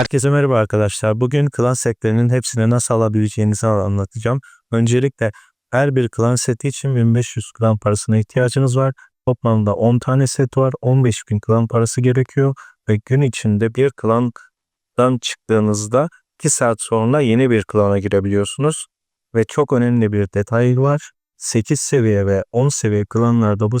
Herkese merhaba arkadaşlar. Bugün klan setlerinin hepsini nasıl alabileceğinizi anlatacağım. Öncelikle her bir klan seti için 1500 klan parasına ihtiyacınız var. Toplamda 10 tane set var. 15.000 klan parası gerekiyor. Ve gün içinde bir klandan çıktığınızda 2 saat sonra yeni bir klana girebiliyorsunuz. Ve çok önemli bir detay var. 8 seviye ve 10 seviye klanlarda bu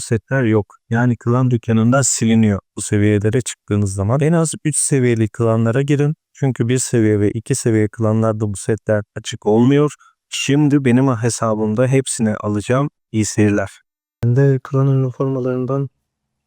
setler yok. Yani klan dükkanından siliniyor bu seviyelere çıktığınız zaman. En az 3 seviyeli klanlara girin. Çünkü 1 seviye ve 2 seviye klanlarda bu setler açık olmuyor. Şimdi benim hesabımda hepsini alacağım. İyi seyirler. Bende klan üniformalarından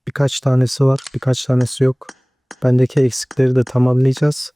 birkaç tanesi var, birkaç tanesi yok. Bendeki eksikleri de tamamlayacağız.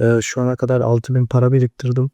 Ee, şu ana kadar 6000 para biriktirdim.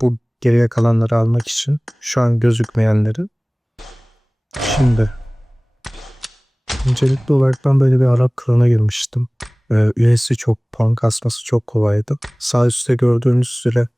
Bu geriye kalanları almak için. Şu an gözükmeyenleri. Şimdi öncelikli olarak ben böyle bir Arap klana girmiştim. Ee, üyesi çok, puan kasması çok kolaydı. Sağ üstte gördüğünüz süre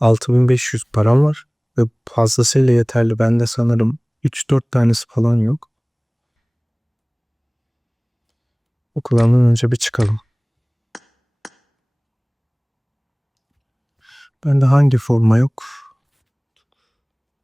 6500 param var. Ve fazlasıyla yeterli. Bende sanırım 3-4 tanesi falan yok. O önce bir çıkalım. Bende hangi forma yok?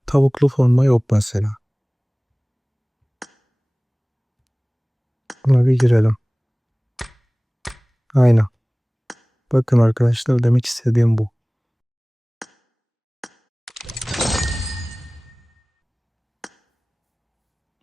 Tavuklu forma yok mesela. Buna bir girelim. Aynen. Bakın arkadaşlar demek istediğim bu.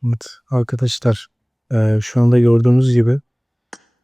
Evet arkadaşlar eee, şu anda gördüğünüz gibi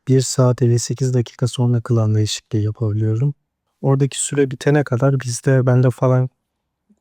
1 saat 58 dakika sonra klan değişikliği yapabiliyorum. Oradaki süre bitene kadar bizde bende falan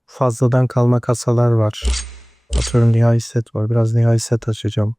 fazladan kalma kasalar var. Atıyorum nihai set var. Biraz nihai set açacağım.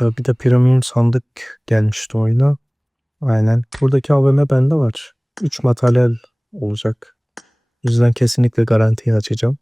Ee, bir de premium sandık gelmişti oyuna. Aynen. Buradaki AVM bende var. 3 materyal olacak. O yüzden kesinlikle garantiyi açacağım.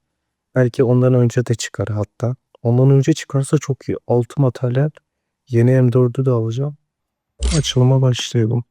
Belki ondan önce de çıkar hatta. Ondan önce çıkarsa çok iyi. 6 materyal. Yeni M4'ü de alacağım. Açılıma başlayalım.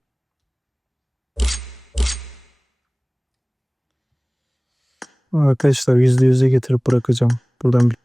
Arkadaşlar %100'e getirip bırakacağım. Buradan bir...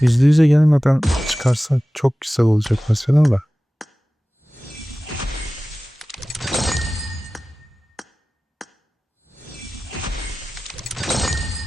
%100'e gelmeden çıkarsa çok güzel olacak mesela da.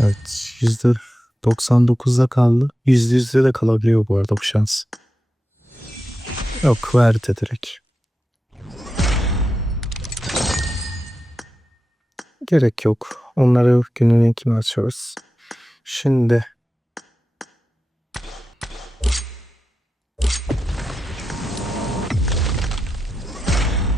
Evet %99'da kaldı. %100'de de kalabiliyor bu arada bu şans. Yok verdi direkt. Gerek yok. Onları günün ilkini açıyoruz. Şimdi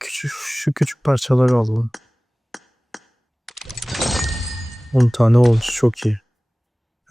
küçük şu küçük parçaları alalım. 10 tane oldu çok iyi.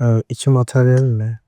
Ee, iki materyal mi?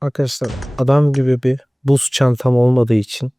Arkadaşlar adam gibi bir buz çantam olmadığı için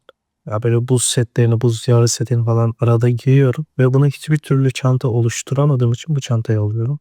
ya böyle buz setlerini, buz yarı setini falan arada giyiyorum ve buna hiçbir türlü çanta oluşturamadığım için bu çantayı alıyorum.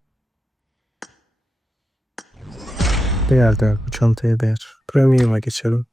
Değer değer bu çantaya değer. Premium'a geçelim.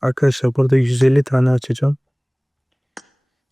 Arkadaşlar burada 150 tane açacağım.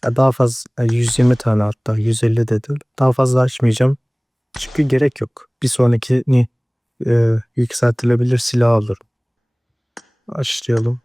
Ya daha fazla ya 120 tane hatta 150 dedi. Daha fazla açmayacağım. Çünkü gerek yok. Bir sonrakini e, yükseltilebilir silah alırım. Başlayalım.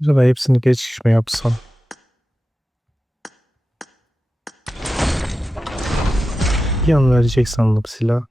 Acaba hepsini geçiş mi yapsam? Bir an verecek sandım silah.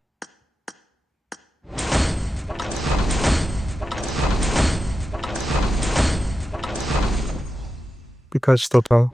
Birkaç total.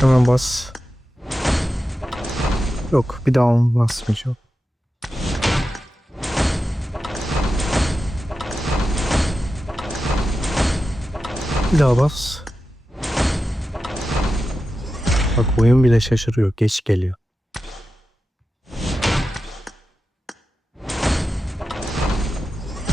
Hemen bas. Yok bir daha onu basmayacağım. Bir daha bas. Bak oyun bile şaşırıyor. Geç geliyor.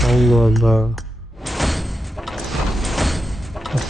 Allah Allah.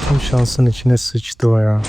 Tüm şansın içine sıçtı o ya.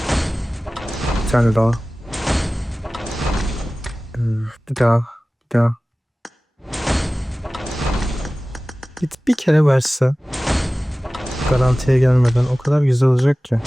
Bir tane daha. Ee, Bir daha. Bir daha. Bir, bir kere verse Garantiye gelmeden o kadar güzel olacak ki.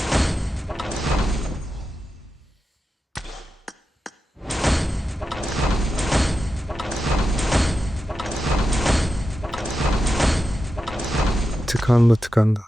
Tıkandı tıkandı.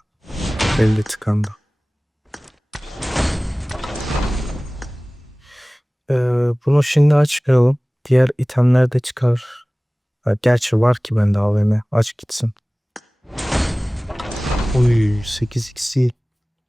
Belli tıkandı. Ee, bunu şimdi açmayalım. Diğer itemler de çıkar. Gerçi var ki bende AVM. Aç gitsin. Uy 8x'i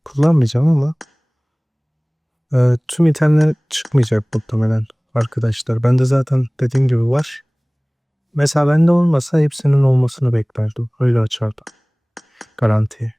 kullanmayacağım ama ee, tüm itemler çıkmayacak muhtemelen arkadaşlar. Bende zaten dediğim gibi var. Mesela bende olmasa hepsinin olmasını beklerdim. Öyle açardım. Garanti.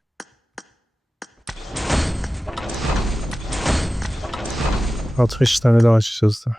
Altmış tane daha açacağız da.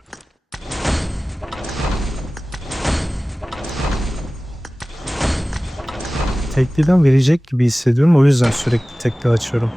Tekliden verecek gibi hissediyorum. O yüzden sürekli tekli açıyorum.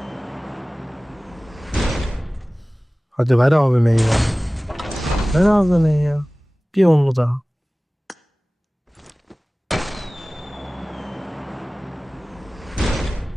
Hadi ver AVM'yi ya. Ver AVM'yi ya. Bir onlu daha.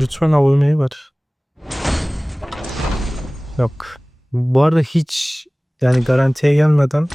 Lütfen AVM'yi ver. Yok. Bu arada hiç yani garantiye gelmeden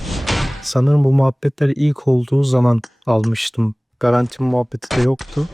sanırım bu muhabbetler ilk olduğu zaman almıştım. Garanti muhabbeti de yoktu.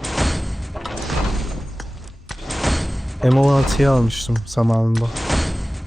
M16'yı almıştım zamanında.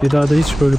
Bir daha da hiç böyle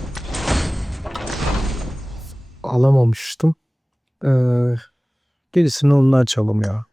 alamamıştım. Ee, gerisini onunla açalım ya.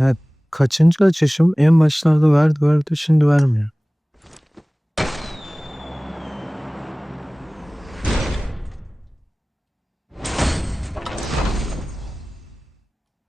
Evet, kaçıncı açışım? En başlarda verdi verdi şimdi vermiyor.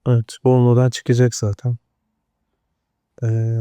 Evet, bu onludan çıkacak zaten. Ee,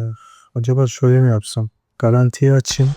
acaba şöyle mi yapsam? Garantiyi açayım.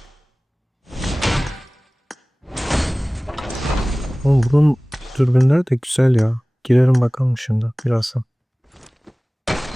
Oğlum bunun dürbünleri de güzel ya. Girelim bakalım şimdi birazdan.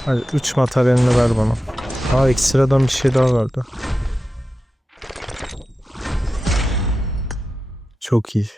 Hadi 3 materyalini ver bana. Aa ekstradan bir şey daha vardı. Çok iyi.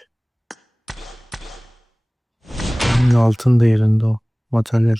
Altın değerinde o materyal.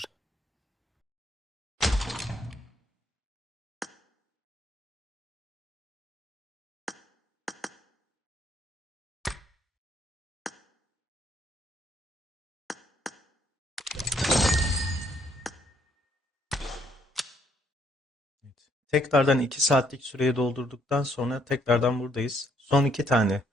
Tekrardan 2 saatlik süreyi doldurduktan sonra tekrardan buradayız. Son iki tane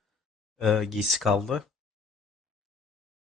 e, giysi kaldı.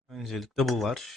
Öncelikle bu var.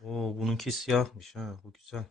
Oo, bununki siyahmış ha. Bu güzel.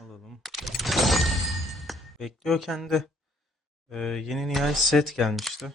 Alalım. Bekliyorken de e, yeni nihai set gelmişti.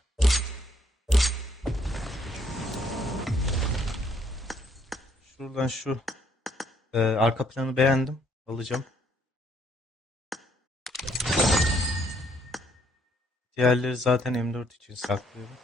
Şuradan şu e, arka planı beğendim. Alacağım. Diğerleri zaten M4 için saklıyorum.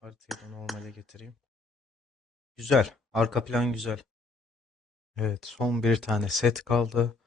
Haritayı da normale getireyim. Güzel. Arka plan güzel. Evet. Son bir tane set kaldı.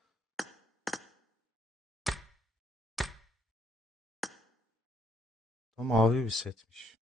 Tam mavi bir setmiş.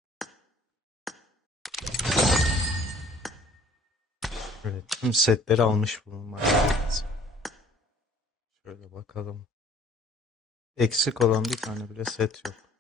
Evet. Tüm setleri almış bulunmaktayız. Şöyle bakalım. Eksik olan bir tane bile set yok.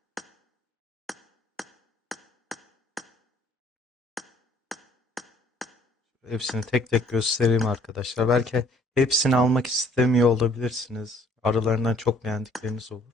Hepsini tek tek göstereyim arkadaşlar. Belki hepsini almak istemiyor olabilirsiniz. Aralarından çok beğendikleriniz olur.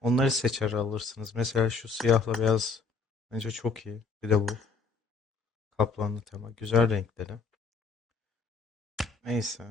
Onları seçer alırsınız. Mesela şu siyahla beyaz bence çok iyi. Bir de bu. Kaplanlı tema. Güzel renkleri. Neyse.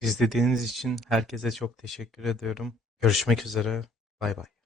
İzlediğiniz için herkese çok teşekkür ediyorum. Görüşmek üzere. Bay bay.